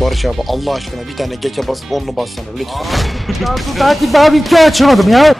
Barış abi Allah aşkına bir tane geçe basıp onlu bassana lütfen. Takip daha video açamadım ya.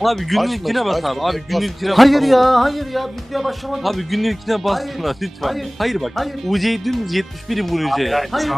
Abi günlükine Açma, bas abi. Abi günlükine bas. Hayır ya hayır ya videoya başlamadım. Abi günlükine bas Hayır, lütfen. hayır, Hayır, bak. hayır. UC'yi dümdüz 71'i vur UC'ye. Hayır.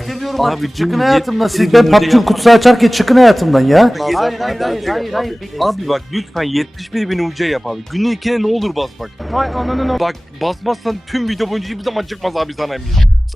İstemiyorum Abi, artık çıkın hayatımdan. Siz ben PUBG kutusu açarken çıkın hayatımdan ya. Hayır, Hayır hayır hayır. Abi bak lütfen 71 bin UC yap abi. Günlükine ne olur bas bak. Vay ananın Bak basmazsan tüm video boyunca hiçbir zaman çıkmaz abi sana emin.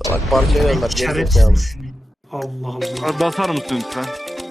Salak parça yerler gerizekalı. İşaretsiz. Allah Allah. Basar mısın lütfen?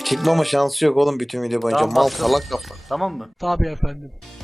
Çıkmama şansı yok oğlum bütün video boyunca. Tamam, Mal bastım. salak kafa. Tamam mı?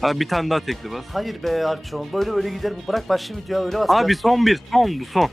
Abi bir tane daha tekli bas. Hayır be Arçon böyle öyle gider bu bırak başlı videoya öyle bas. Abi son bir son bu son.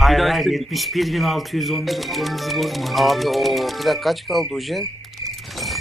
Hayır daha hayır işte- 71.611 elinizi bozma. Abi o bir dakika kaç kaldı Uji?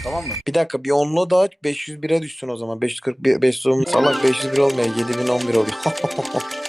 Tamam mı? Bir dakika bir onlu daha aç 501'e düşsün o zaman. 541 510 salak 501 olmuyor 7011 oluyor.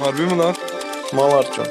Harbi mi lan? Mal Arçon.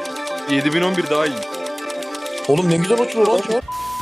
7011 daha iyi. Oğlum ne güzel açılıyor lan.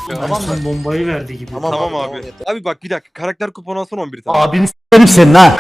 Tamam mı? Bombayı verdi gibi. Tamam. Tamam abi, abi. Abi bak bir dakika karakter kuponu alsana 11 tane. Abini s**erim senin ha.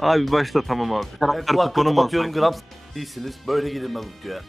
Abi başla tamam abi. Karakter kulaklığı kuponu mu alsak? gram değilsiniz. Böyle girilmez diyor.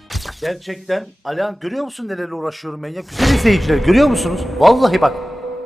Gerçekten Alihan görüyor musun nelerle uğraşıyorum ben ya? Güzel izleyiciler görüyor musunuz? Vallahi bak.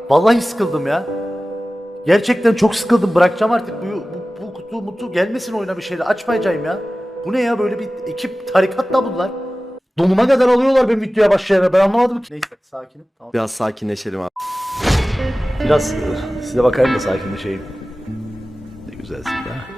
Vallahi sıkıldım ya. Gerçekten çok sıkıldım. Bırakacağım artık bu, bu, bu kutu mutu gelmesin oyuna bir şeyler. Açmayacağım ya. Bu ne ya böyle bir ekip tarikatla bunlar. Donuma kadar alıyorlar benim videoya başlayana ben anlamadım ki. Neyse sakinim. Tamam. Biraz sakinleşelim abi. Biraz size bakayım da sakinleşeyim. Ne güzelsin be.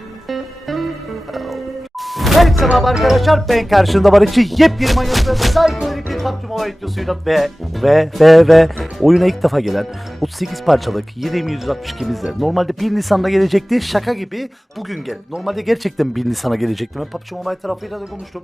Herkese merhaba arkadaşlar ben karşında var için yepyeni manyaklı psikolojik bir PUBG Mobile videosuyla ve ve ve ve oyuna ilk defa gelen 38 parçalık 7162'mizle normalde 1 Nisan'da gelecekti şaka gibi bugün gel. Normalde gerçekten 1 Nisan'a gelecekti. Ben PUBG Mobile tarafıyla da konuştum.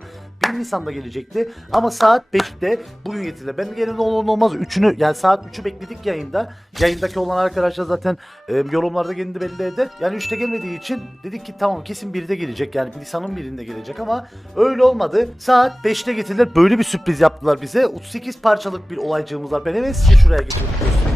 1 Nisan'da gelecekti ama saat 5'te bugün getirildi. Ben olur ne olmaz 3'ünü yani saat 3'ü bekledik yayında. Yayındaki olan arkadaşlar zaten e, yorumlarda kendi belli eder. Yani 3'te gelmediği için dedik ki tamam kesin 1'de gelecek yani Nisan'ın birinde gelecek ama öyle olmadı. Saat 5'te getirdiler. Böyle bir sürpriz yaptılar bize. 38 parçalık bir olaycığımız var. Ben hemen size şuraya geçeyim.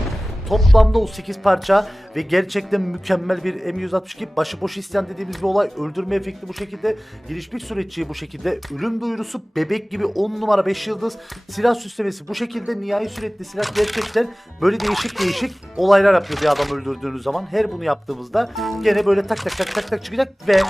Toplamda 38 parça ve gerçekten mükemmel bir M162 başıboş isyan dediğimiz bir olay. Öldürme efekti bu şekilde. Gelişmiş süreççi bu şekilde. Ölüm duyurusu bebek gibi 10 numara 5 yıldız. Silah süslemesi bu şekilde. Nihai sürekli silah gerçekten böyle değişik değişik olaylar yapıyor bir adam öldürdüğünüz zaman. Her bunu yaptığımızda gene böyle tak tak tak tak tak çıkacak ve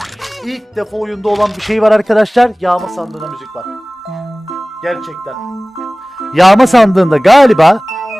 ilk defa oyunda olan bir şey var arkadaşlar. Yağma sandığına müzik var. Gerçekten. Yağma sandığında galiba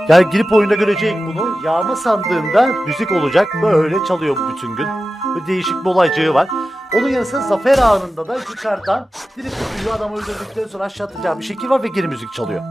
yani girip oyunda görecek bunu. Yağma sandığında müzik olacak. Böyle çalıyor bütün gün. Böyle değişik bir olaycığı var. Onun yanı zafer anında da yukarıdan direkt tutuyor adam öldürdükten sonra aşağı atacağı bir şekil var ve geri müzik çalıyor.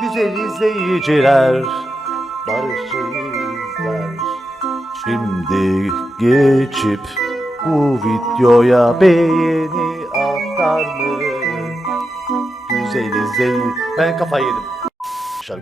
Güzel izleyiciler, barışçılar. Şimdi geçip bu videoya beğeni atar mı? İzleyin. Ben kafayı yedim.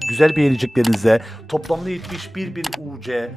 Güzel beğeneceklerinize toplamda 71 bin UC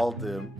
aldığım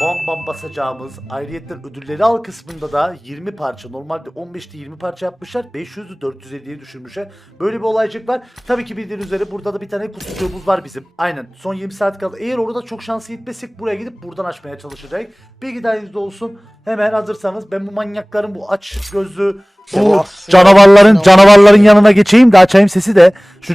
bam bam basacağımız ayrıyetten ödülleri al kısmında da 20 parça normalde 15'te 20 parça yapmışlar 500'ü 450'ye düşürmüşler. Böyle bir olaycık var. Tabii ki bildiğiniz üzere burada da bir tane kutucuğumuz var bizim. Aynen son 20 saat kaldı. Eğer orada çok şansı yetmezsek buraya gidip buradan açmaya çalışacağız. Bilgi dahilinizde olsun. Hemen hazırsanız ben bu manyakların bu aç gözlü bu Ya, canavarların canavarların yanına geçeyim de açayım sesi de. Şu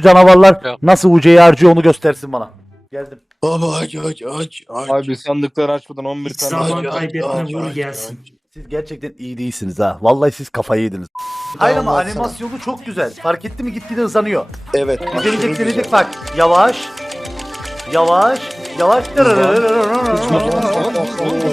canavarlar nasıl harcıyor onu göstersin bana. Geldim. Baba aç aç aç aç. Abi sandıkları açmadan 11 Hiç tane zaman aç, kaybetme vur aç, gelsin. Siz gerçekten iyi değilsiniz ha. Vallahi siz kafayı yediniz. Hayır ama animasyonu çok güzel. Fark etti mi gitgide hızlanıyor. Evet. Güzel. deneyecek bak. Yavaş. Yavaş. Yavaş.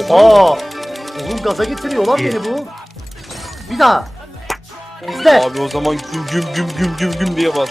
Aa. Oğlum gaza getiriyor lan beni bu. Bir daha. İzle. Abi o zaman güm güm güm güm güm güm diye bas.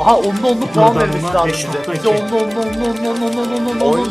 Aha onda onlu puan vermesi lazım bize. Bize onda onlu onlu onlu onlu onlu onlu Oy. onlu.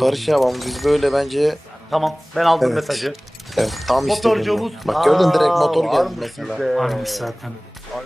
Barış abi biz böyle bence Tamam ben aldım Evet. mesajı. evet, tam istediğim Motorcumuz. bu. Bak gördün direkt Aa, motor geldi varmış mesela. bizde. Varmış zaten.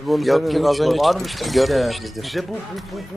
Abi onu Yok yok az önce Varmış çıkmıştır bizde. görmemişizdir. Bize bu, bu,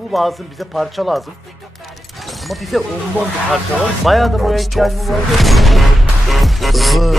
bu, bu lazım, bize parça lazım. Ama bize onlu onlu parça lazım. Bayağı da boya ihtiyacımız var. Zı.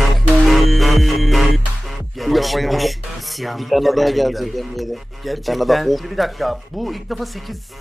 Yavaş yavaş. yavaş isyan. Bir tane daha Gel, gelecek gel. M7. Gerçekten. Bir tane daha- Şimdi bir dakika. Bu ilk defa 8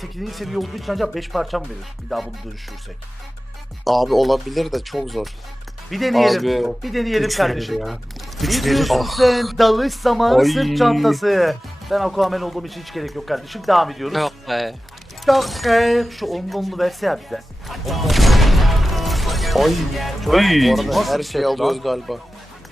8. seviye olduğu için ancak 5 parça mı verir? Bir daha bunu dönüştürürsek. Abi olabilir de çok zor. Bir deneyelim. Abi. Bir deneyelim Üç verir kardeşim. ya. Üç verir. diyorsun sen? Dalış zamanı Ay. sırt çantası. Ben Aquaman olduğum için hiç gerek yok kardeşim. Devam ediyoruz. Yok be. Dakika. Şu onlu onlu verse ya bize. Ay. Bu arada her şeyi alıyoruz galiba.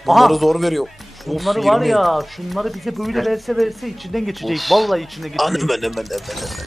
Aha. Bunları zor veriyor. Of, Şunları var 20. ya, şunları bize böyle verse verse içinden geçecek. Vallahi içine geçecek. Aman aman aman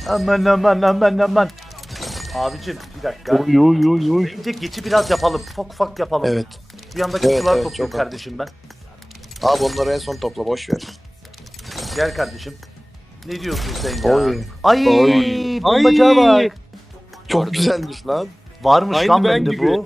aman. Aman aman aman aman. Abicim bir dakika. Oy oy oy oy. Bence geçi biraz yapalım. Ufak ufak yapalım. Evet. Bir yandaki Evet, sular evet, toplayayım çok kardeşim ben. Abi onları en son topla boş ver. Gel kardeşim. Ne diyorsun sen ya? Oy. Ay, Oy. bombacağa Ay. bak. Çok güzelmiş lan. Varmış Aynı lan ben bende gibi. bu.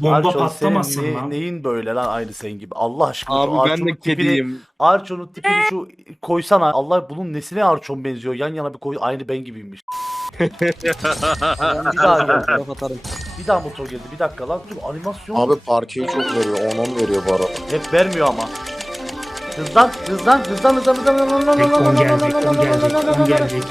Bomba Arçon, patlamasın senin ne- lan. neyin böyle lan aynı senin gibi. Allah aşkına şu Abi ben Arçon'un de tipini- kediyim. Arçon'un tipini şu koysana. Allah bunun nesine Arçon benziyor? Yan yana bir koy. Aynı ben gibiymiş. bir daha geldi. Bir daha motor geldi. Bir dakika lan. Dur animasyon. Abi parçayı çok veriyor. 10-10 veriyor bu arada. Hep vermiyor ama. Hızlan, hızlan, hızlan, hızlan, hızlan, hızlan, hızlan, Tek hızlan, on hızlan, gelecek, hızlan, on hızlan, gelecek, hızlan, on hızlan. gelecek.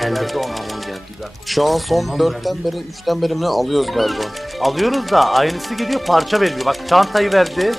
Geldi. Geldi ona, on geldi. Güzel. Şu an son Tamam, 4'ten verdi. beri 3'ten beri mi alıyoruz galiba. Alıyoruz da aynısı geliyor parça veriyor. Bak çantayı verdi.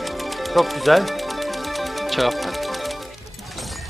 Çok güzel. Çok.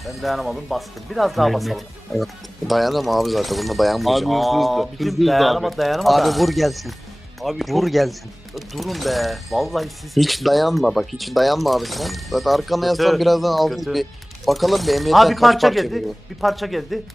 Ben dayanamadım bastım. Biraz daha Evet. basalım. Dayanam abi zaten. Bunda dayanmayacağım. Abi. hızlı hızlı, Aa, bizim hızlı dayanama dayanama Abi da. vur gelsin. Abi çok Vur gelsin. Durun be. Vallahi siz Hiç dayanma bak. Hiç dayanma abi sen. Zaten arkana Kötü, yatsan birazdan aldın kötü. bir. Bakalım bir emniyetten Abi kaç parça parça geldi. veriyor. Bir parça geldi.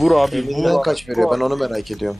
Vur abi Emniyetten vur. kaç veriyor ben onu merak ediyorum.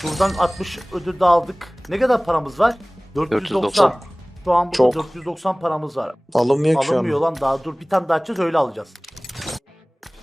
Şuradan 60 ödül de aldık. Ne kadar paramız var? 490. 490. Şu an burada Çok. 490 paramız var. Alınmıyor ki şu Alınmıyor an. lan daha dur bir tane daha açacağız öyle alacağız.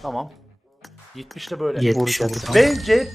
Tamam. 70 de böyle. 70 Vur vurdu. gelsin. Bence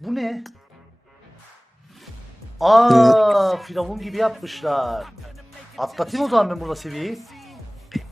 bu ne? Aa, firavun gibi yapmışlar. Atlatayım o zaman ben burada seviyeyi.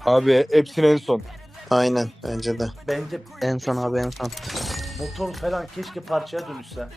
Abi hepsini en son. Aynen bence de. Bence En son abi en son. Motor falan keşke parçaya dönüşse.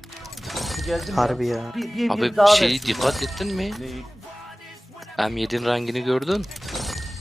Bu geldi mi? Harbi ya. Bir, bir, bir Abi daha şeyi versin dikkat ettin mi? Neyi? M7'in rengini gördün?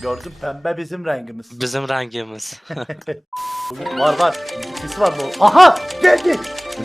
Gördüm pembe bizim rengimiz. Bizim rengimiz. var var. Sesi var bu. Aha geldi.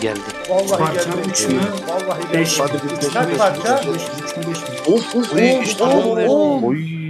Geldi. Vallahi Parça geldi. üç mü? Vallahi geldi. Beş mi? Hadi bir beş mi? parça. Üç mü, beş mi? Of of of. Oy.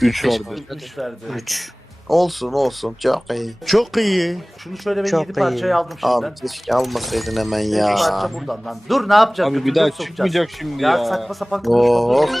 3 Beş vardı. Üç verdi. 3. Olsun olsun çok iyi. Çok iyi. Şunu şöyle ben Çok 7 iyi. parçayı aldım Abi şimdiden. keşke almasaydın hemen 7 ya. parça buradan lan. Dur ne yapacağız? Abi bir daha sokacağız. çıkmayacak şimdi Ya, ya. saçma sapan konuşma.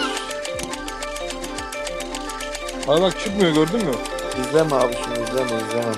Abi bak çıkmıyor gördün mü? İzleme abi şunu izleme izleme.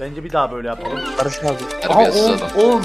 Bence bir daha böyle yapalım. Barış abi. Terbiyesiz Aha adam. 10 10.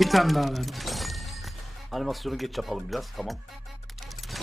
Bir tane daha ver. Animasyonu geç yapalım biraz tamam.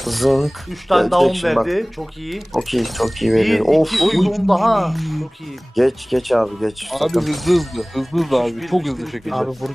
Zınk. 3 tane daha 10 geç şimdi bak. verdi. Çok iyi. Çok iyi çok iyi 1 veriyor. 2 Of. 3 10 daha. Çok iyi. Geç geç abi geç. Abi Sakın. hızlı hızlı. Hızlı hızlı abi. Çok hızlı bir, şekilde. Abi vur.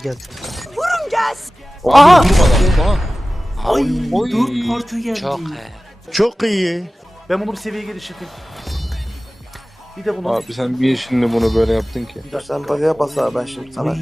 Abi Aha! durmadan. Aha. Ay, Oy. dört parça geldi. Çok he. Çok iyi. Ben bunu bir seviyeye geliştireyim. Bir de bunu Abi sen bir şimdi bunu böyle yaptın ki. bir Dur sen bazaya bas abi ben şimdi sana. Ay,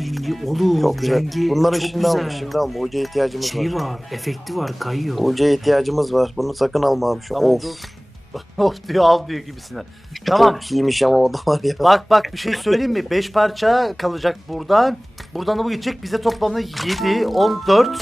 oğlum Çok güzel. rengi Bunları çok şimdi alma güzel. şimdi alma. Ucuya ihtiyacımız Şey var. var, efekti var, kayıyor. Ucuya ihtiyacımız var. Bunu sakın alma abi şu. Tamam of. dur. of diyor al diyor gibisine. Tamam. Çok iyiymiş ama o da var ya. Bak bak bir şey söyleyeyim mi? 5 parça kalacak buradan. Buradan da bu gidecek. Bize toplamda 7, 14,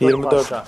24. parça.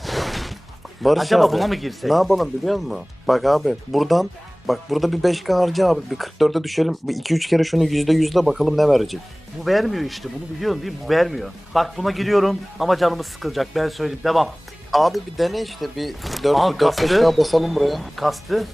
Barış Acaba abi. buna mı girsek? Ne yapalım biliyor musun? Bak abi buradan bak burada bir 5K harca abi. Bir 44'e düşelim. Bir 2-3 kere şunu %100'de bakalım ne verecek. Bu vermiyor işte. Bunu biliyorsun değil mi? Bu vermiyor. Bak buna giriyorum ama canımız sıkılacak. Ben söyleyeyim. Devam. Abi bir dene işte bir Aa, 4 kastı. 4-5K basalım buraya. Kastı.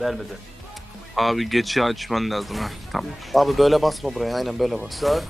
Vermedi. Abi geçi açman lazım ha. Tamam. Abi böyle basma buraya. Aynen böyle bas. 4.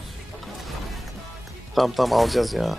Tamam tamam alacağız ya.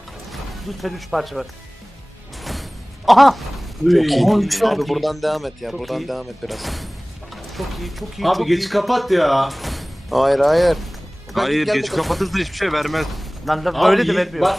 Lütfen 3 parça ver. Aha! Çok iyi. Aha, üç Abi verdi. buradan devam et ya. Çok buradan iyi. devam et biraz. Çok iyi, çok iyi. Abi çok geç iyi. kapat ya. Hayır hayır. Hayır geç kapatırsa hiçbir şey vermez. Lan lan Abi böyle de Yiğit- vermiyor. Bak,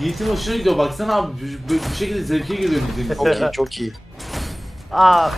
Yiğit'in hoşuna gidiyor baksana abi. Bu, bu- bu şekilde zevke geliyor Yiğit'in. Çok iyi çok iyi. Ah!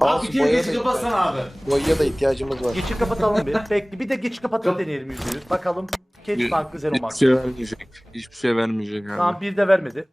Abi bir kere geç da- kapatsana abi. Boyaya da ihtiyacımız var. Geçi kapatalım bir. Bekle. Bir de geçi kapatıp deneyelim yüzüğü. Bakalım. Catch markı, zero Hiçbir mark. şey vermeyecek. Hiçbir şey vermeyecek abi. Tamam bir de vermedi.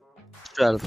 Verdim.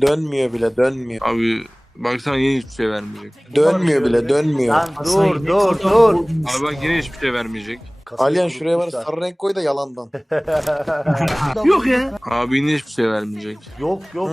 Dönmüyor bile dönmüyor. Abi baksana yine hiçbir şey vermeyecek. Dönmüyor bile dönmüyor. Lan dur dur dur. Abi bak yine hiçbir şey vermeyecek. Alihan şuraya var sarı renk koy da yalandan. Yok ya. Abi yine hiçbir şey vermeyecek. Yok yok.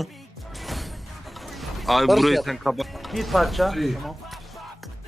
Abi Barış burayı yap. sen kapat. Bir parça.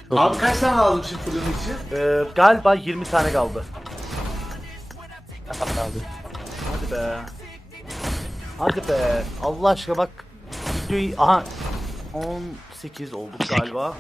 Tamam. Abi kaç tane lazım şimdi fırının için? Ee, galiba 20 tane kaldı. Hadi be. Hadi be. Allah aşkına bak. Videoyu aha 18 olduk galiba.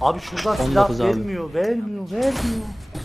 Abi şuradan silah 19 abi. vermiyor, vermiyor, vermiyor.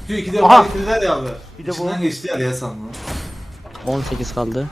Diyor iki de Aha. getirdiler ya abi. Bir de bu. İçinden geçti ya sandım. 18 kaldı.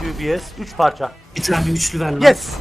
QBS 3 parça. Bir tane üçlü ver lan. Yes.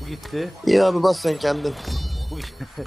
Bu gitti. İyi abi bas sen kendin. Bu gitti.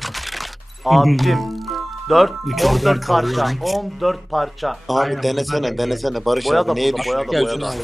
Abicim 4 Üç 14 oradan kaldı parça. yani. 14 parça. Abi Aynen, denesene denesene Barış Boya abi da neye burada, boya da, düşünüyorsun? boya da.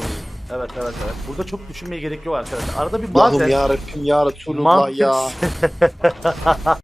Evet evet evet. Burada çok düşünmeye gerek yok arkadaşlar. Arada bir Allah'ım bazen ya Rabbim ya Resulullah ya.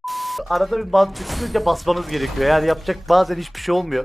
arada bir mantıksızca basmanız gerekiyor. Yani yapacak bazen hiçbir şey olmuyor.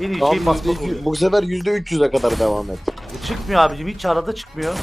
En iyi şey basmak yüzde oluyor. bu sefer yüzde 300'e kadar devam et. E, çıkmıyor abicim hiç arada çıkmıyor.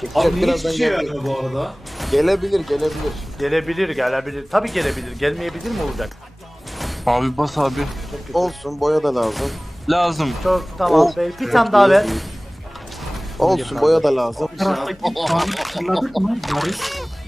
Çekecek Abi niye birazdan hiçbir şey vermiyor bu arada? Gelebilir gelebilir. Gelebilir gelebilir. Tabii gelebilir. Gelmeyebilir mi olacak? Abi bas abi. Olsun boya da lazım. Lazım. Çok tamam Oh. be. Bir tane daha ver. Olsun boya da lazım. Taraftaki puanı sıfırladık mı Barış?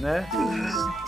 Ne?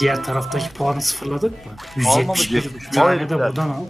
Diğer taraftaki puanı sıfırladık mı? Almamış 171. herif. Bir tane de buradan al.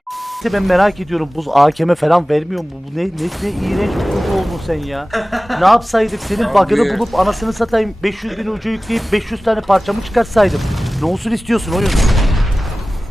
Ben merak ediyorum buz AKM falan vermiyor mu? Bu ne ne ne iğrenç bir kutu oldun sen ya. ne yapsaydık senin bug'ını bulup anasını satayım 500 bin ucu yükleyip 500 tane parçamı çıkarsaydım. Ne olsun istiyorsun oyun?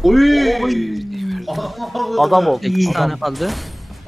Oy! Adam ol. 8 tane kaldı.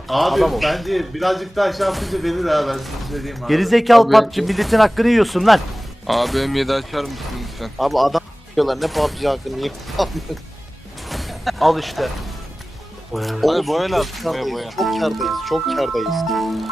Abi Adam ol. bence birazcık daha şey yapınca verir ha ben size söyleyeyim abi. Gerizekalı Abi- PUBG milletin hakkını yiyorsun lan. Abi M7 açar mısın lütfen? Abi adam diyorlar ne PUBG hakkını niye Al işte. Olsun, boya çok lazım, kârdayız, boya, boya. Çok kârdayız çok kârdayız.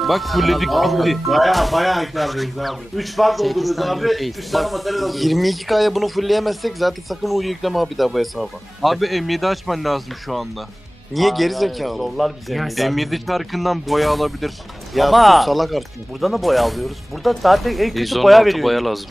Bak fulledik bitti. Abi baya baya kârdayız abi. 3 fark tane abi. ülkeyiz. 3 tane materyal alıyoruz. 22K'ya bunu fullleyemezsek zaten sakın ucu yükleme abi daha bu hesaba. Abi M7 açman lazım şu anda. Niye Aa, geri zekalı? Zorlar bize. Ya M7 şarkından boya alabilir. Ya Ama- sus salak artık. Buradan da boya alıyoruz. Burada zaten en kötü 116 boya veriyor. boya lazım.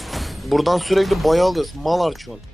Buradan sürekli boya alıyorsun mal harcıyorsun.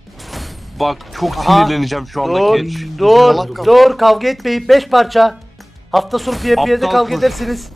Bak çok Aha. sinirleneceğim şu anda. Dur, Geç. dur, Salak dur, kavga etmeyin. 5 parça. Hafta sonu PvP'de Aptal kavga kuş. edersiniz.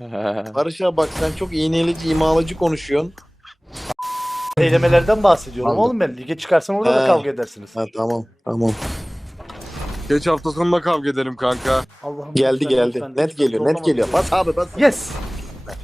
Barış abi bak sen çok iğneleyici imalacı konuşuyorsun. Eylemelerden bahsediyorum Aldım. oğlum ben. Lige çıkarsan orada da He. kavga edersiniz. Ha tamam tamam. Geç hafta sonunda kavga ederim kanka. Allah'ım Geldi lütfen, geldi. lütfen, Net lütfen geliyor net zorlama geliyor. Bas abi bas. Yes.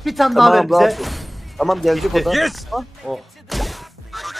Bir tane daha ver Tamam rahat bize. ol. Tamam gelecek o da. Yes! Oh.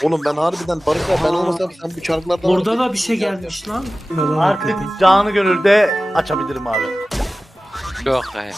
Oğlum ben harbiden Barış abi ben Aa. olmasam sen bu çarklardan... Burada da bir şey gelmiş lan. Artık canı gönülde açabilirim abi. Yok be.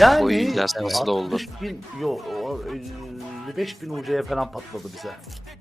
Yani O iyi yansıması da oldu. 60 bin, yok 55 bin UC'ye falan patladı bize.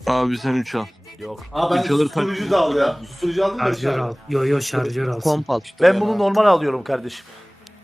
Abi sen 3 al. Yok. Abi ben Üç alır susturucu da al ya. Susturucu aldın mı? Şarjör al. Yo yo şarjör al. Komp al. Ben bunu normal alıyorum kardeşim.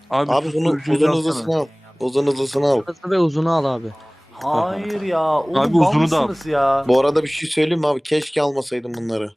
Abi, Abi bunu susturucuyu uzun alsana. hızlısını al. Uzun hızlısını al. Hızlı ve uzunu al abi. Hayır ya. Oğlum Abi uzunu da al. mısınız ya? Bu arada bir şey söyleyeyim mi abi? Keşke almasaydım bunları.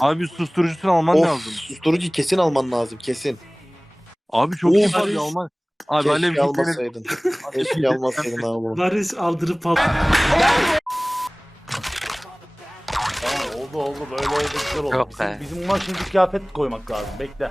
Abi susturucusunu alman of lazım. susturucu kesin alman lazım kesin. Abi çok Of. iyi abi alman. Abi Keşke almasaydın. Keşke almasaydın abi bunu. Barış aldırıp al. Oldu oldu böyle oldu güzel oldu. Yok Bizim, be. bizim buna şimdi kıyafet koymak lazım. Bekle.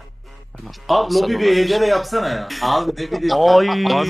Abi lobi bir Sana hecele yapsana ya. Abi ne bileyim. Ay Abi,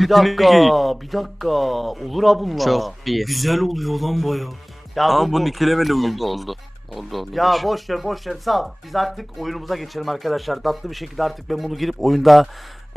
bir dakika bir dakika olur ha bununla. Çok iyi. Güzel oluyor lan boya. Ya bu, Ama bu- bunun iki leveli uyum. Oldu oldu. Oldu. Ya boş ver boş ver sağ ol. Biz artık oyunumuza geçelim arkadaşlar. Tatlı bir şekilde artık ben bunu girip oyunda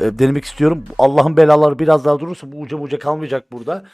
e, denemek istiyorum. Allah'ın belaları biraz daha durursa bu uca buca kalmayacak burada.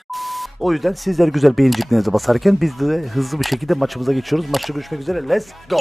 O yüzden sizler güzel beğeniciklerinize basarken biz de hızlı bir şekilde maçımıza geçiyoruz. Maçta görüşmek üzere. Let's go.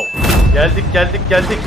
Geldik geldik geldik.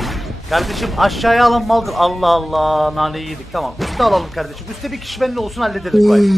Kardeşim aşağıya alan maldır. Allah Allah naneyi yedik tamam. Üste alalım kardeşim. Üste bir kişi benimle olsun hallederiz burayı.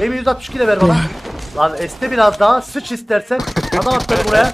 M162 de ver bana. Lan este biraz daha sıç istersen. Adam atladı buraya.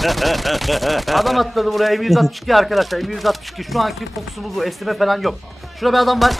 Adam atladı buraya. M162 arkadaşlar. M162 şu anki fokusumuz bu. Esneme falan yok. Şurada bir adam var.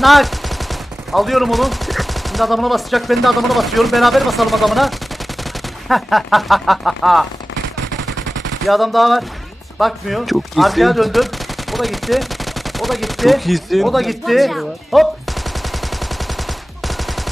Nak. Alıyorum onu. Şimdi adamına basacak. Ben de adamına basıyorum. Beraber basalım adamına. bir adam daha var. Bakmıyor. Çok. Arkaya döndüm. O da gitti. O da gitti. Çok. O da gitti. Hop.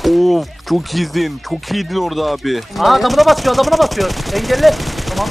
Of çok iyiydin. Çok iyiydin orada abi. Aa, adamına basıyor. Adamına basıyor. Engelle. Tamam.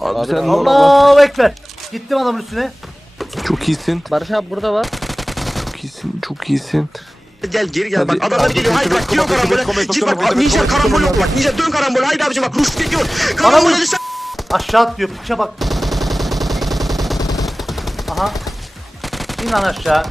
Abi, Abi, sen Allah- normal Allahu Ekber. Gittim adamın üstüne. çok iyisin. Barış abi burada var. Çok iyisin. Çok iyisin. Gel geri gel bak adamlar geliyor haydi bak giriyor karambole git bak ninja karambol yok bak ninja dön karambol haydi abicim bak Rus geliyor karambole dışarı Aşağı atlıyor. Piçe bak. Aha. İn lan aşağı.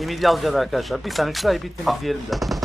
Ümidi alacağız arkadaşlar. Bir saniye şurayı bir temizleyelim de.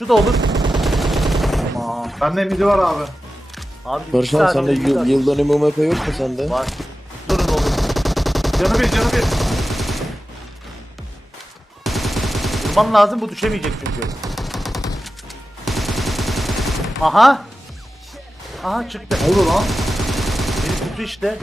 Şu da olur. Tamam. Bende midi var abi. Abi bir Barış abi sende bir yıl, yıldan MMP yok mu sende? Var. Durun oğlum. Canı bir canı bir. Durman lazım bu düşemeyecek çünkü. Aha. Aha çıktı. Oldu lan? Beni kutu işte.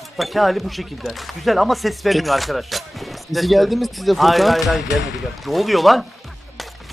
Kutudaki hali bu şekilde. Güzel ama ses vermiyor arkadaşlar. Sesi geldi mi size Hayır Furkan? hayır hayır gelmedi gel. Ne oluyor lan?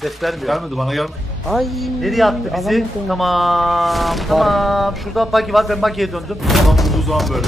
Ses vermiyor. Gelmedi bana gelmedi. Ay. Nereye attı bizi? alamadım. Tamam tamam. Şurada buggy var ben buggy'e döndüm. Adam bulduğu zaman böyle.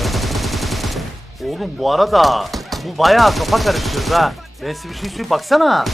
Oğlum bu arada bu bayağı kafa karıştırdı ha. Ben size bir şey söyleyeyim baksana.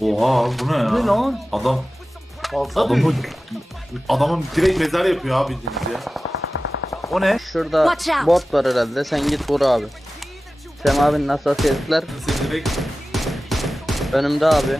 Oha abi bu ne ya? Bu ne lan? Adam Fazla adamı büyük. adamın direkt mezar yapıyor abi bildiğiniz ya. O ne? Şurada Watch out. bot var herhalde. Sen git vur abi. Sem abinin hassasiyetler Seni direkt önümde abi.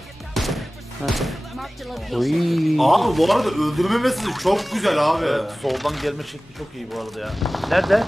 Abi bu arada öldürme çok güzel abi. Evet, soldan gelme şekli çok iyi bu arada ya. Nerede?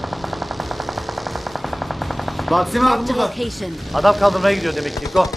Bak Sinan abi Marked a burada. location. Adam kaldırmaya gidiyor demek ki. Go.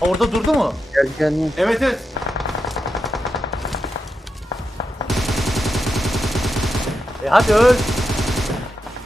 Orada durdu mu? Gel gel gel. Evet evet. E hadi öl.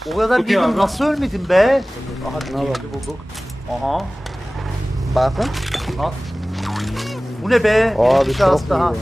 O kadar bildim abi. nasıl ölmedin be? Aha bulduk. Aha. Bakın. Bu ne be? Abi Bir çok şans iyi daha. ya.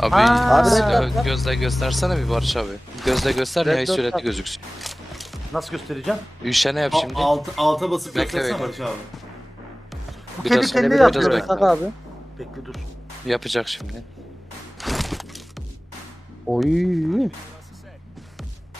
Abi Ha. silahı gözle göstersene bir Barış abi. Gözle göster Red nihai dot yap. gözüksün. Nasıl göstereceğim? Üşene yap şimdi. Alt, alta basıp Bekle, göstersene bekle. Barış abi. Bu Biraz kendi sonra, biraz yapıyor. bekle. Tak abi. Bekle dur. Yapacak şimdi. Oy.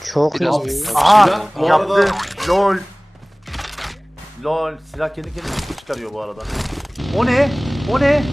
Çok Biraz iyi. Silah bu yaptı. Lol. Lol. Silah kendi kendine çıkarıyor bu arada. O ne? O ne?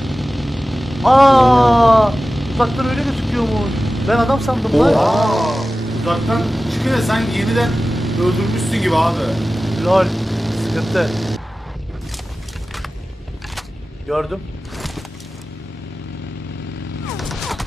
Aa! Uzaktan öyle gözüküyormuş. Ben adam sandım lan. Uzaktan çıkınca sen yeniden öldürmüşsün gibi abi. Lol. Sıkıntı. Gördüm.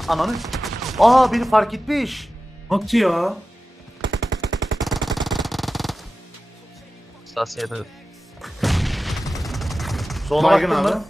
Ananı. Aa beni fark etmiş. Nasıl ya? Sola Baygın abi. mı?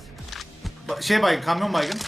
Ba- Şey baygın, kamyon baygın.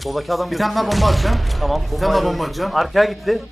Soldaki adam Bir tane daha bomba atacağım. Tamam. Bir tane daha bomba atacağım. Arkaya gitti.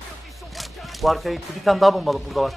Bu arkaya gitti. Bir tane daha bombalı burada var.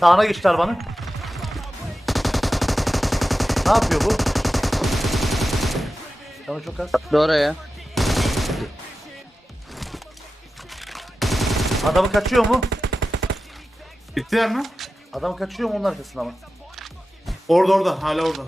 Sağına geçti arabanın. Ne yapıyor bu? Canı çok az. Attı oraya. Adamı kaçıyor mu? Bittiler mi? Adamı kaçıyor mu onun arkasında mı? Orada orada, hala orada.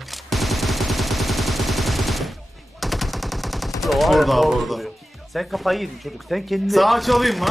Orada abi, orada orada. duruyor. Sen kafayı yedin çocuk. Sen kendini... Sağa çalayım mı?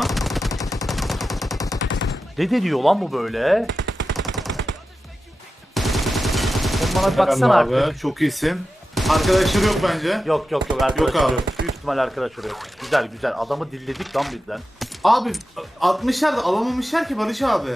Ne deniyor lan bu böyle? Sen bana bir baksana Helal artık. abi, çok iyisin. Arkadaşları yok bence. Yok yok yok arkadaşlar Yok yok, abi. Büyük ihtimal arkadaşlar yok. Güzel güzel. Adamı dilledik lan bizden. Abi 60'lar da alamamışlar ki Barış abi.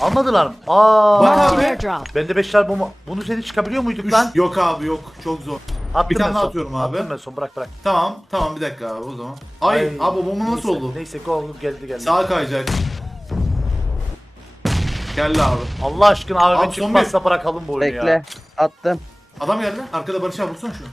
Almadılar mı? Aa. Bak abi. airdrop. Bende beşler bomba. Bunu seni çıkabiliyor muyduk Üç- lan? Yok abi yok, çok zor. Attım bir tane daha son. atıyorum abi. Attım ben son bırak bırak. Tamam, tamam bir dakika abi o zaman. Ay, abi bomba nasıl neyse, oldu? Neyse go geldi geldi. Sağa kayacak. Geldi abi. Allah aşkına Abi, abi çıkmazsa bırakalım bu oyunu Bekle. ya. Attım. Adam geldi. Arkada Barış abi vursana şunu.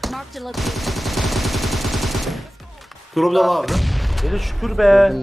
Drop'da abi. Beni şükür be.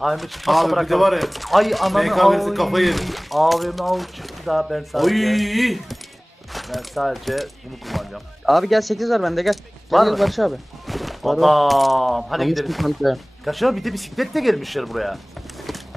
Ahmet çıkmazsa Abi bir de bırakalım. var ya. Ay ananı MK verirse kafayı yerim. AVM av çıktı daha ben sadece. Oy. Ben sadece bunu kullanacağım. Abi gel 8 var bende gel. Var Gel mı? gel Barış abi. Var, var. Adam. Hadi gidelim. bir kontrol. Kaşına bir de bisikletle gelmişler buraya.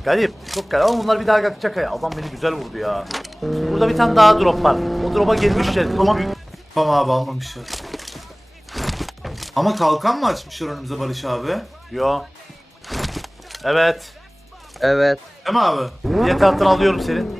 Garip. Çok garip ama bunlar bir daha kalkacak ya. Adam beni güzel vurdu ya. Burada bir tane daha drop var. O drop'a gelmişler. Tamam. Tamam abi almamışlar. Ama kalkan mı açmışlar önümüze Barış abi? Yo. Evet. Evet. Değil mi abi? Diğer taraftan alıyorum senin.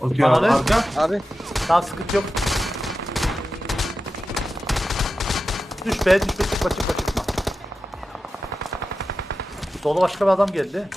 Okey abi. Ananı. Arka. Abi Tamam sıkıntı yok. Düş be düş be çıkma çıkma çıkma. Sola başka bir adam geldi.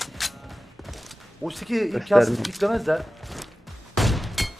Ultiki imkansız Göstermiyor. yüklemezler.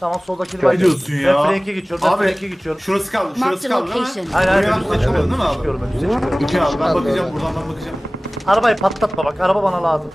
Tamam soldakini Ne diyorsun ya? Ben flank'e geçiyorum. Ben Abi, flank'e geçiyorum. Şurası kaldı. Marked Şurası a kaldı değil mi? location. Hayır hayır Buraya ben çıkıyorum. değil mi abi? Çıkıyorum ben çıkıyorum. Okey abi ben bakacağım buradan ben bakacağım. Arabayı patlatma bak araba bana lazım.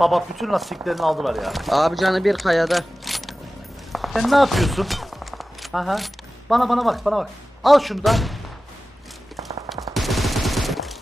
Baba bütün lastiklerini aldılar ya. Abi canı bir kayada. Sen ne yapıyorsun? Aha. Bana bana bak bana bak. Al şunu da.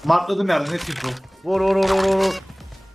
Markladım yerde net info. Vur vur vur vur vur.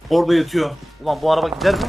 Orada yatıyor. Ulan bu araba gider mi?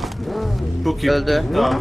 Çok iyi. Öldü. Tamam.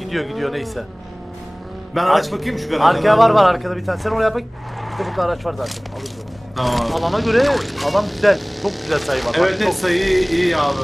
Gidiyor gidiyor neyse. Ben araç bakayım şu garaja. Arkaya var var arkada bir tane. Sen oraya bak. De burada araç var zaten. Alırız onu. Tamam. Alana göre adam güzel. Çok güzel sayı var. Evet Bak, evet çok- sayı iyi, iyi abi.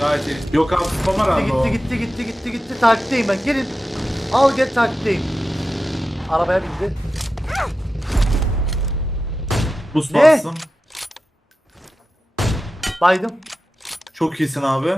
Gayet iyi. Yok abi spam var abi Gitti gitti gitti gitti gitti gitti. Takipteyim ben. Gelin. Al gel takipteyim. Arabaya bindi. Boost Ne? bastım. Baydım. Çok iyisin abi.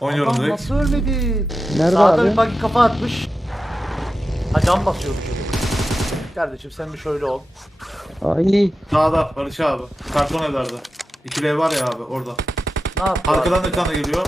Oynuyorum Lan direkt. nasıl ölmedi? Nerede Sağda abi? bir buggy kafa atmış. Ha cam basıyor bu çocuk. Kardeşim sen bir şöyle ol. Ay. Sağda Barış abi. Karton evlerde. İkili ev var ya abi orada. Ne yaptı? Arkadan abi? bir tane geliyor.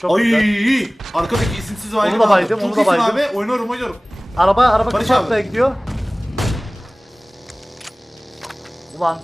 Çok Ay güzel. arkadaki isimsiz baygın Onu da baydım, onu da baydım. abi. Oynuyorum oynuyorum. Araba araba Barış abi. atmaya gidiyor. Ulan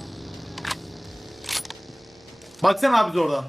Baksana abi de oradan.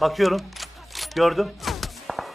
bakıyorum. Gördüm.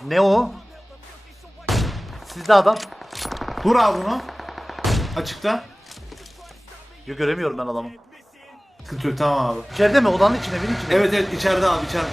Ne o? Sizde adam. Vur abi bunu. Açıkta. Yo, göremiyorum ben adamı. Sıkıntı yok tamam abi. İçeride mi? Odanın içine, evin içine. Evet evet içeride abi içeride.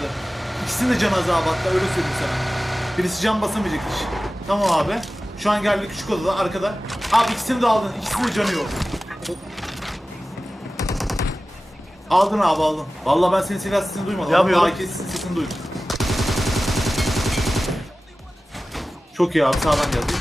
İkisinin de can azabı hatta öyle söyleyeyim sana. Birisi can basamayacak hiç. Tamam abi. Şu an geldi küçük odada arkada. Abi ikisini de aldın. İkisinin de canı yok. Aldın abi aldın. Vallahi ben senin silah sesini duymadım. Yapıyorum. Ama AK'sin sesini duydum. Çok iyi abi sağdan geldi.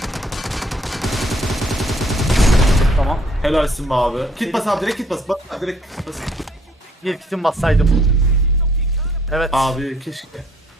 Tamam. Helalsin be abi. Kit bas abi direkt kit bas. Bak abi, direkt kit bas. Bir kitim bassaydım. Evet. Abi keşke.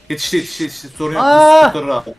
Yetişti yetişti yetişti. Sorun yok. Aa! Kurtarır abi.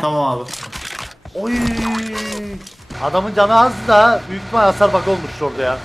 Tamam abi. Oy! Adamın canı az da büyük ihtimal hasar bak olmuş orada ya.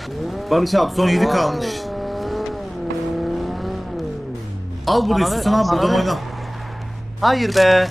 Barış abi son 7 kalmış. Al burayı Ananı- Susan abi buradan ananı- oyna. Hayır be.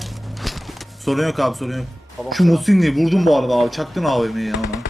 Sorun yok abi sorun yok. Tamam, Şu tamam. Musinli'yi vurdum bu arada abi. Çaktın AVM'yi ya ona.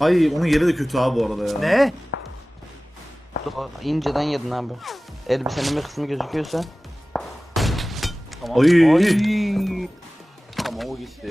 Ay onun yeri de kötü abi bu arada ya. Ne? İnceden yedin abi. Elbisenin bir kısmı gözüküyorsa. Tamam. Ay. Tamam o gitti.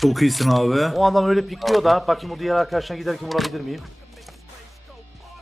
Çok iyisin abi. O adam öyle pikliyor da bakayım o diğer arkadaşına giderken vurabilir miyim?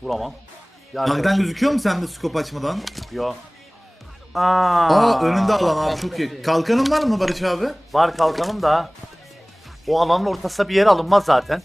Vuramam. Ya Hakikaten arkadaşım, gözüküyor mu sende scope açmadan? Yo. Aa, Aa önünde alan abi çok iyi. Kalkanın var mı Barış abi? Var kalkanım da. O alanın ortasına bir yer alınmaz zaten.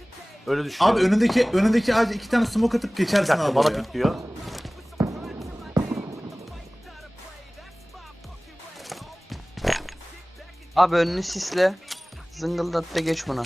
Öyle Abi düşünüyorum. önündeki önündeki ağaca iki tane smoke atıp bir geçersin dakika abi bana oraya. pikliyor. Abi önünü sisle. Zıngıldat da geç buna.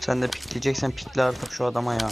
Sen de pikleyeceksen pikle artık şu adama ya.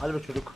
Hadi be çocuk.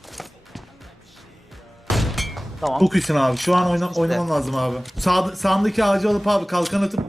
Tamam. Çok iyisin abi. Şu an oyna, oynaman lazım abi. Sağ, sağındaki ağacı alıp abi kalkan atıp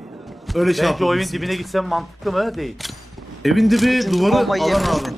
öyle şey Bence o evin yapabilirsin. dibine gitsem mantıklı mı? Değil. Evin dibi Çünkü duvarı bombayı alan yemezdin. abi.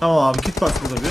Tamam abi kit bas burada bir.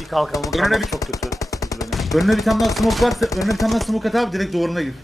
Bir kalkanımın Önüne bir- çok kötü. Üzdü beni. Önüne bir tane daha smoke varsa önüne bir tane daha smoke at abi direkt duvarına gir.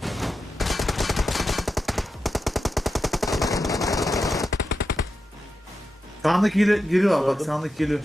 Sağındaki geliyor, geliyor abi bak sağındaki geliyor.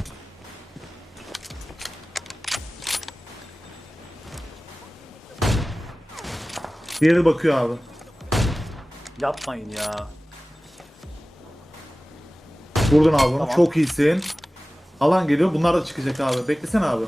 Diğeri bakıyor abi. Yapmayın ya. Vurdun abi. Tamam. Çok iyisin. Alan geliyor. Bunlar da çıkacak abi. Beklesene abi.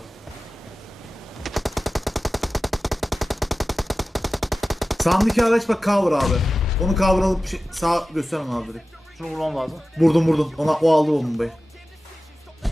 Sağındaki araç bak cover abi. Onu cover alıp şey, sağ göstermem abi direkt. Şunu vurmam lazım. Vurdum vurdum. Ona o aldı o bombayı.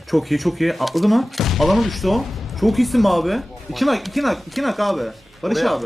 Çok iyi çok iyi. Atladı mı? Alana düştü o. Çok iyisin be abi. İki nak, iki nak, iki nak abi. Barış Oraya. abi.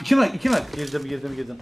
İki nak, iki nak. Girdim girdim girdim.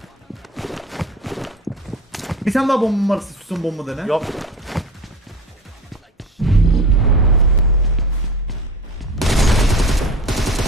Bir tane daha bomba varsa sütun bomba dene. Yok.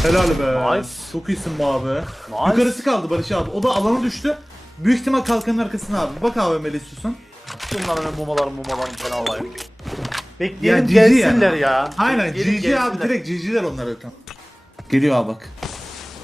Helal be. Nice. Çok iyisin be abi. Nice. Yukarısı kaldı Barış abi. O da alana düştü. Büyük ihtimal kalkanın arkasına abi. Bak abi Melis Susun. Bunların ben mumalarım mumalarım falan alayım. Bekleyelim Ya, GG gelsinler ya. Aynen Bekleyelim GG abi gelsinler. direkt GG'ler onlar zaten. Geliyor abi bak.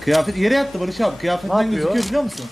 Kıyafet yere yattı Barış abi. Ne Kıyafetinden yapıyor? gözüküyor biliyor musun?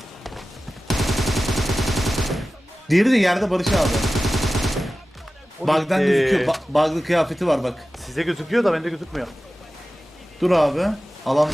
Diğeri de yerde Barış abi. O Bug'dan gitti. gözüküyor. Ba- bug'lı kıyafeti var bak. Size gözüküyor da bende gözükmüyor. Dur abi. Alan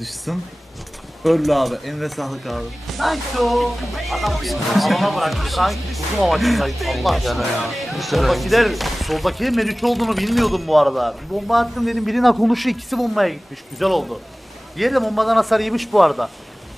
düşsün. Öldü abi. Eline sağlık abi. Nice o. Adam alana bırakmış. Sanki uzun amaçlısaydı. Allah aşkına ya. Soldakiler, soldakilerin menüçü olduğunu bilmiyordum bu arada. Bomba attım dedim birine konuşuyor ikisi bombaya gitmiş. Güzel oldu. Diğeri de bombadan hasar yemiş bu arada.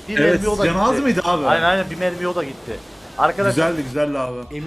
Bir Evet, mermi o da gitti. mıydı abi? Aynen aynen bir mermi o da gitti. Arkadaşlar Güzeldi güzeldi abi. M162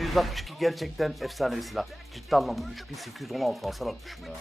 gerçekten efsane bir silah. Ciddi anlamda 3816 hasar atmışım ya.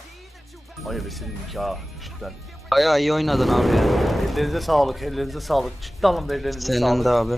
Ay besinin nikahı cidden. Bayağı iyi oynadın abi ya. Ellerinize sağlık, ellerinize sağlık. Ciddi anlamda ellerinize Senin sağlık. de abi.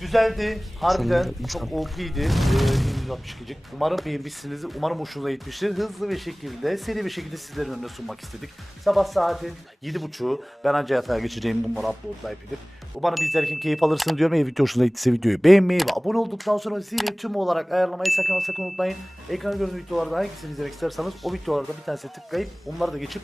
Güzeldi. Harbiden Senin de- çok OP'ydi. Ee, 162'cik. Umarım beğenmişsinizdir. Umarım hoşunuza gitmiştir. Hızlı bir şekilde, seri bir şekilde sizlerin önüne sunmak istedik. Sabah saatin 7.30'u ben anca yatağa geçeceğim bunları uploadlayıp edip. Umarım izlerken keyif alırsınız diyorum. Eğer video hoşunuza gittiyse videoyu beğenmeyi ve abone olduktan sonra zili tüm olarak ayarlamayı sakın sakın unutmayın. Ekrana gördüğünüz videolardan hangisini izlemek isterseniz o videolarda bir tanesine tıklayıp onları da geçip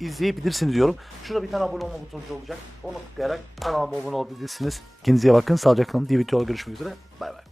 izleyebilirsiniz diyorum. Şurada bir tane abone olma butonu olacak. Onu tıklayarak kanalıma abone olabilirsiniz. Kendinize iyi bakın. Sağlıcakla kalın. Diğer videolarda görüşmek üzere. Bay bay.